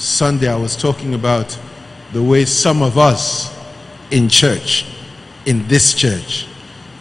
Sunday I was talking about the way some of us in church, in this church,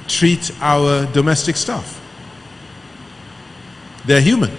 treat our domestic staff. They're human.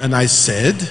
And I said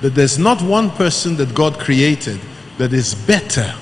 that there's not one person that God created that is better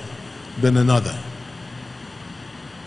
than another.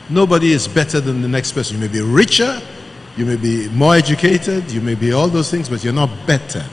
Nobody is better than the next person. You may be richer, you may be more educated, you may be all those things, but you're not better.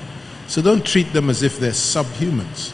So don't treat them as if they're subhumans.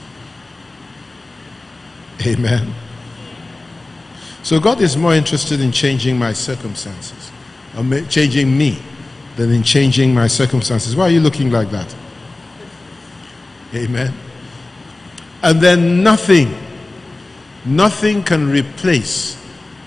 Amen. So God is more interested in changing my circumstances, or changing me, than in changing my circumstances. Why are you looking like that? Amen. And then nothing, nothing can replace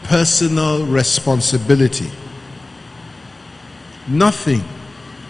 personal responsibility. Nothing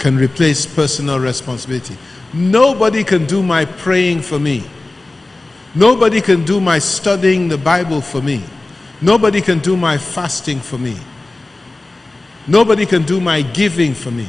can replace personal responsibility. Nobody can do my praying for me. Nobody can do my studying the Bible for me. Nobody can do my fasting for me. Nobody can do my giving for me.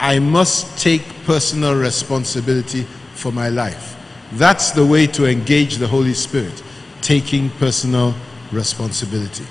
I must take personal responsibility for my life. That's the way to engage the Holy Spirit, taking personal responsibility.